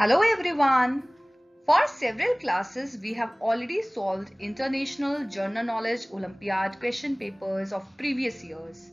Hello everyone! For several classes, we have already solved International General Knowledge Olympiad question papers of previous years.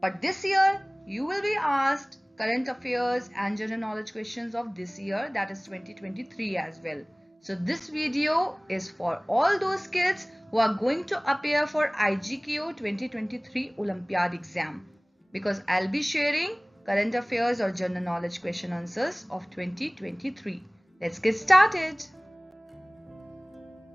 But this year, you will be asked current affairs and general knowledge questions of this year that is 2023 as well. So this video is for all those kids who are going to appear for IGKO 2023 Olympiad exam because I'll be sharing current affairs or general knowledge question answers of 2023. Let's get started.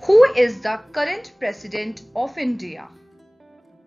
Who is the current president of India?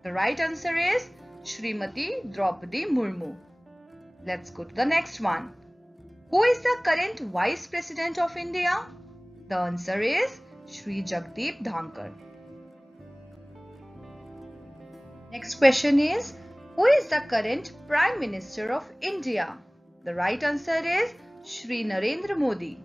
The right answer is Shrimati Draupadi Murmu. Let's go to the next one. Who is the current vice president of India? The answer is Shri Jagdeep Dhankhar. Next question is who is the current Prime Minister of India? The right answer is Shri Narendra Modi.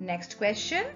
Next question.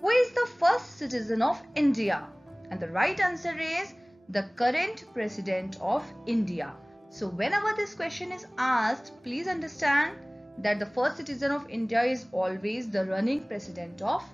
Who is the first citizen of India? And the right answer is the current President of India. So whenever this question is asked, please understand that the first citizen of India is always the running President of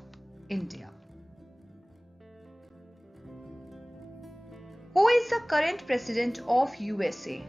India. Who is the current president of USA?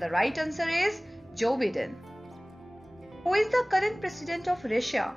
The right answer is Joe Biden. Who is the current president of Russia?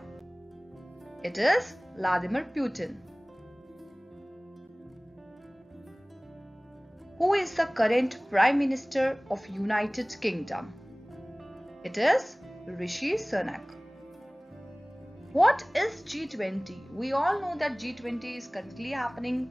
It is Vladimir Putin. Who is the current Prime Minister of United Kingdom? It is Rishi Sunak. What is G20? We all know that G20 is currently happening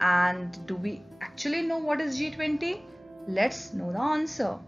and do we actually know what is G20? Let's know the answer.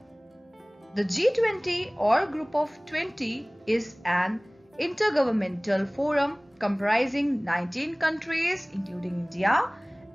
The G20 or Group of 20 is an intergovernmental forum comprising 19 countries including India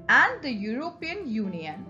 and the European Union.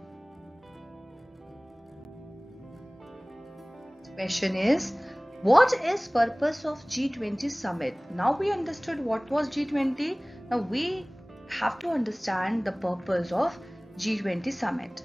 Question is what is purpose of G20 summit? Now we understood what was G20. Now we have to understand the purpose of G20 summit.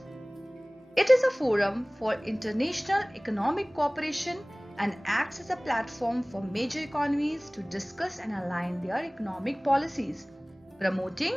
It is a forum for international economic cooperation and acts as a platform for major economies to discuss and align their economic policies, promoting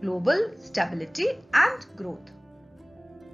global stability and growth.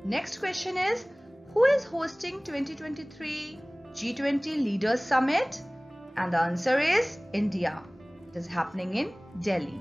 Next question is Who is hosting 2023 G20 Leaders Summit? And the answer is India. It is happening in Delhi.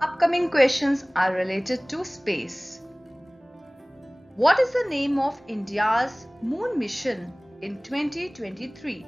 Upcoming questions are related to space. What is the name of India's moon mission in 2023?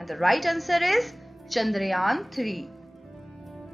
And the right answer is Chandrayaan 3.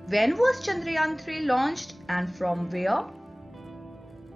When was Chandrayaan 3 launched and from where?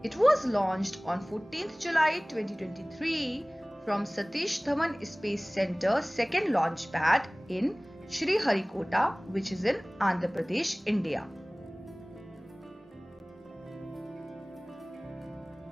It was launched on 14th July 2023 from Satish Dhawan Space Center second launch pad in Sriharikota which is in Andhra Pradesh, India.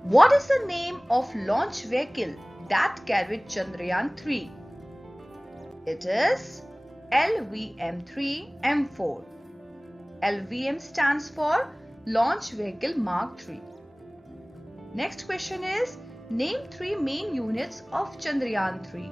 What is the name of launch vehicle that carried Chandrayaan 3? It is LVM-3M4. LVM stands for Launch Vehicle Mark 3. Next question is Name three main units of Chandrayaan 3.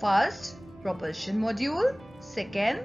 First, propulsion module. Second,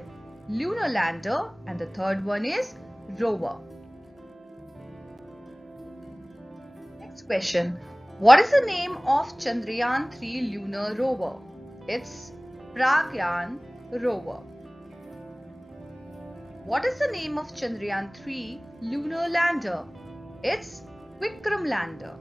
lunar lander. And the third one is rover. Question. What is the name of Chandrayaan 3 lunar rover? It's Pragyan rover. What is the name of Chandrayaan 3 lunar lander? It's Vikram lander.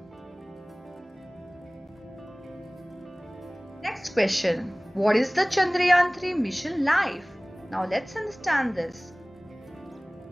Next question. What is the Chandrayaan 3 mission life? Now let's understand this.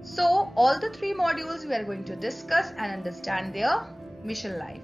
So all the three modules we are going to discuss and understand their mission life.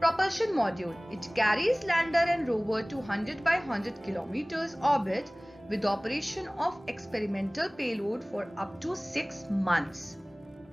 Propulsion module. It carries lander and rover to 100 by 100 kilometers orbit with operation of experimental payload for up to 6 months.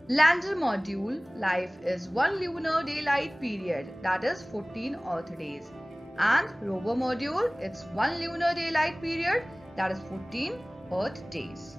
Lander module life is 1 lunar daylight period that is 14 earth days and rover module it's 1 lunar daylight period that is 14 earth days.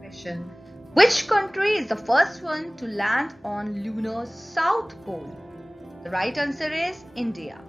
Question which country is the first one to land on lunar south pole? The right answer is India.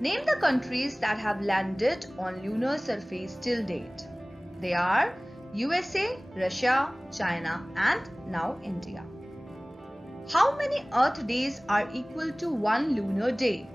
Name the countries that have landed on lunar surface till date. They are USA, Russia, China and now India. How many Earth days are equal to one lunar day?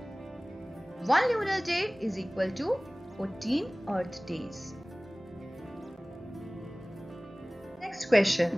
One lunar day is equal to 14 Earth days. Next question.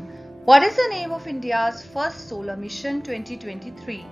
What is the name of India's first solar mission 2023?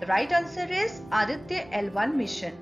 The right answer is Aditya L1 mission.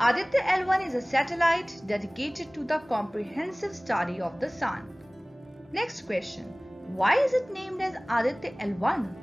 Aditya L1 is a satellite dedicated to the comprehensive study of the sun. Next question. Why is it named as Aditya L1?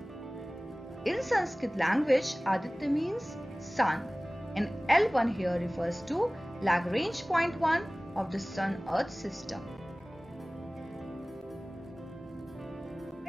In Sanskrit language, Aditya means sun and L1 here refers to Lagrange point 1 of the Sun-Earth system.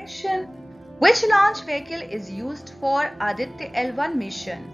Question which launch vehicle is used for Aditya L1 mission?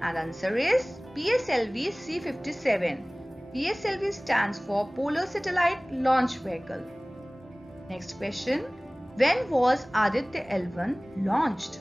And answer is PSLV C57. PSLV stands for Polar Satellite Launch Vehicle. Next question. When was Aditya L1 launched?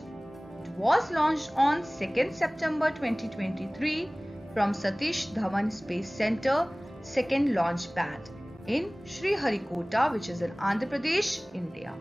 It was launched on 2nd September 2023 from Satish Dhawan Space Center, second launch pad in Sriharikota, which is in Andhra Pradesh, India.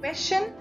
Question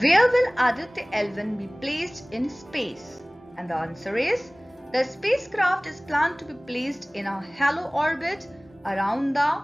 Where will Aditya L1 be placed in space? And the answer is the spacecraft is planned to be placed in a halo orbit around the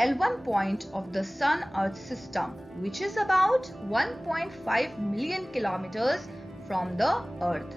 L1 point of the Sun Earth system, which is about 1.5 million kilometers from the Earth.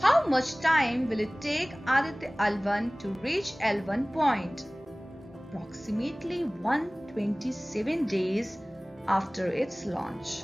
How much time will it take Aditya L1 to reach L1 point? Approximately 127 days after its launch.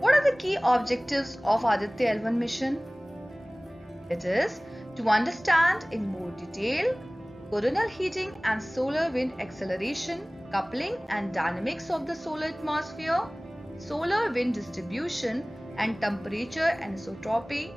What are the key objectives of Aditya L1 mission? It is to understand in more detail coronal heating and solar wind acceleration, coupling and dynamics of the solar atmosphere, solar wind distribution and temperature anisotropy,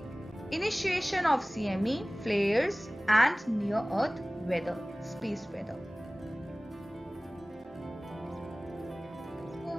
initiation of CME, flares and near-Earth weather, space weather.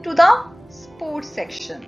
To the sports section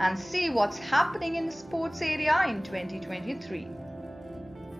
and see what's happening in the sports area in 2023.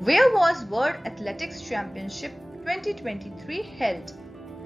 Where was World Athletics Championship 2023 held?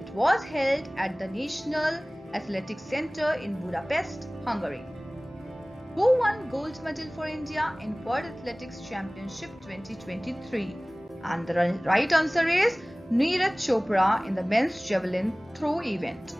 It was held at the National Athletics Center in Budapest, Hungary. Who won gold medal for India in World Athletics Championship 2023? And the right answer is Neeraj Chopra in the men's javelin throw event.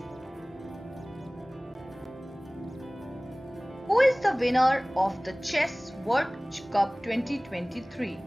The winner of the Chess World Cup 2023?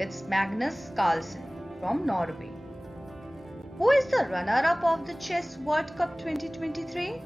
It's Magnus Carlsen from Norway. Who is the runner-up of the Chess World Cup 2023?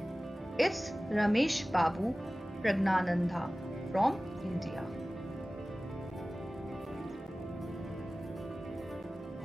It's Ramesh Babu Praggnanandhaa from India.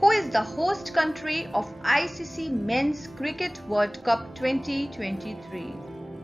Who is the host country of ICC Men's Cricket World Cup 2023?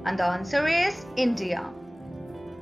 And the answer is India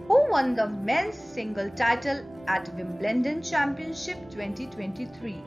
who won the men's single title at Wimbledon Championship 2023?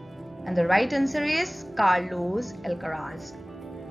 And the right answer is Carlos Alcaraz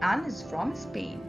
and is from Spain.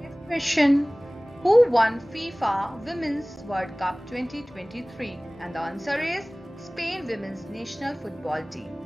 Next question. Who won FIFA Women's World Cup 2023? And the answer is Spain Women's National Football Team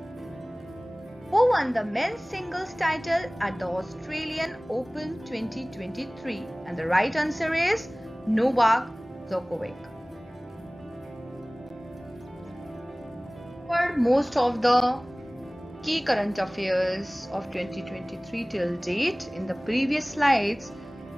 who won the men's singles title at the Australian Open 2023? And the right answer is Novak Djokovic. For most of the key current affairs of 2023 till date in the previous slides,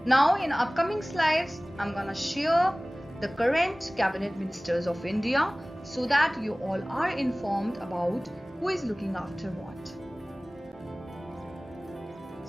now in upcoming slides, I'm gonna share the current cabinet ministers of India so that you all are informed about who is looking after what.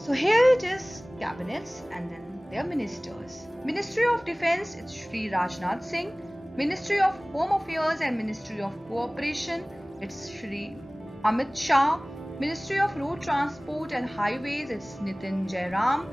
So here it is cabinets and then their ministers. Ministry of Defense it's Sri Rajnath Singh. Ministry of Home Affairs and Ministry of Cooperation it's Sri Amit Shah. Ministry of Road Transport and Highways it's Nitin Jairam.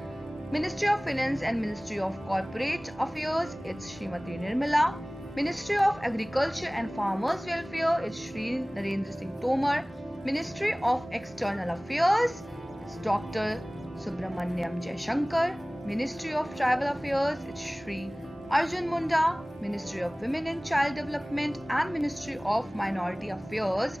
Ministry of Finance and Ministry of Corporate Affairs it's Srimati Nirmala. Ministry of Agriculture and Farmers Welfare it's Sri Narendra Singh Tomar. Ministry of External Affairs it's Dr. Subramanyam Jaishankar. Ministry of Tribal Affairs, it's Shri Arjun Munda. Ministry of Women and Child Development and Ministry of Minority Affairs,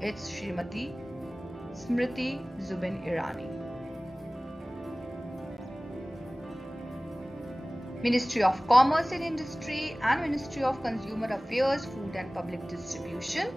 it's Srimati Smriti Zubin Irani. Ministry of Commerce and Industry and Ministry of Consumer Affairs, Food and Public Distribution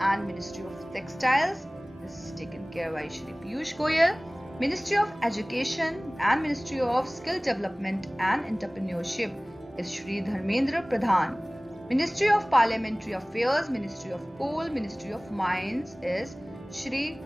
and Ministry of Textiles. This is taken care by Shri Piyush Goyal. Ministry of Education and Ministry of Skill Development and Entrepreneurship is Shri Dharmendra Pradhan. Ministry of Parliamentary Affairs, Ministry of Coal, Ministry of Mines is Shri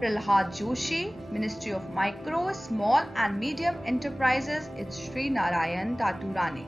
Prahlad Joshi, Ministry of Micro, Small and Medium Enterprises, is Sri Narayan Tatu Rane.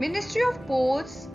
Ministry of Ports,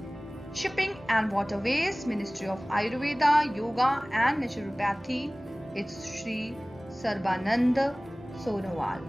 Shipping and Waterways, Ministry of Ayurveda, Yoga and Naturopathy, it's Sri Sarbanand Sonowal.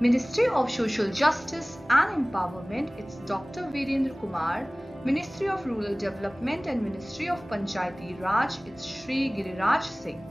Ministry of Social Justice and Empowerment, it's Dr. Virendra Kumar. Ministry of Rural Development and Ministry of Panchayati Raj, it's Shri Giriraj Singh.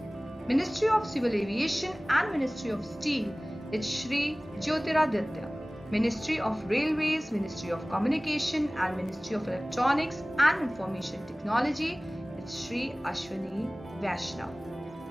Ministry of Civil Aviation and Ministry of Steel, it's Shri Jyotiraditya. Ministry of Railways, Ministry of Communication and Ministry of Electronics and Information Technology, it's Shri Ashwini Vaishnav.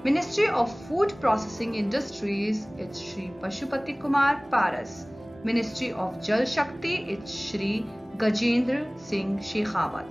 Ministry of Food Processing Industries, it's Shri Pashupati Kumar Paras. Ministry of Jal Shakti, it's Shri Gajendra Singh Shekhawat.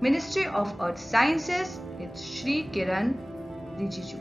Ministry of Earth Sciences, it's Shri Kiran Rijiju.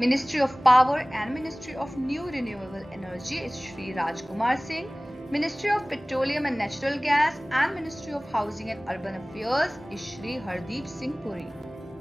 Ministry of Power and Ministry of New Renewable Energy is Shri Rajkumar Singh. Ministry of Petroleum and Natural Gas and Ministry of Housing and Urban Affairs is Shri Hardeep Singh Puri.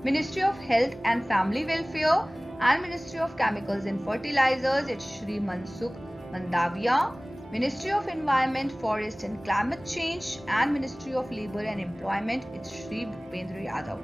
Ministry of Health and Family Welfare and Ministry of Chemicals and Fertilizers is Shri Mansukh Mandaviya. Ministry of Environment, Forest and Climate Change and Ministry of Labour and Employment is Shri Bhupendra Yadav.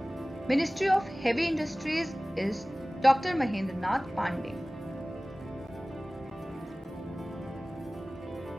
Ministry of Heavy Industries is Dr. Mahendranath Pandey.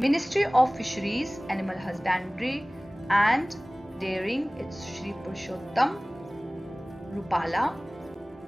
Ministry of Fisheries, Animal Husbandry and Dairying, it's Shri Purushottam Rupala.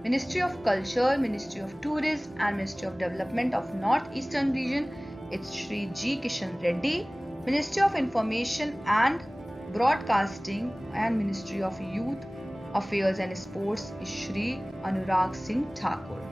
Ministry of Culture, Ministry of Tourism and Ministry of Development of North Eastern Region, it's Shri G. Kishan Reddy. Ministry of Information and Broadcasting and Ministry of Youth Affairs and Sports is Shri Anurag Singh Thakur.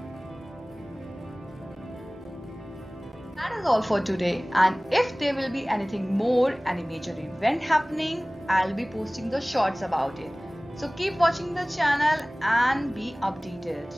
That is all for today and if there will be anything more, any major event happening, I'll be posting the shorts about it. So keep watching the channel and be updated.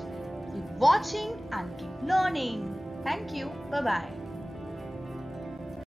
Keep watching and keep learning. Thank you. Bye-bye.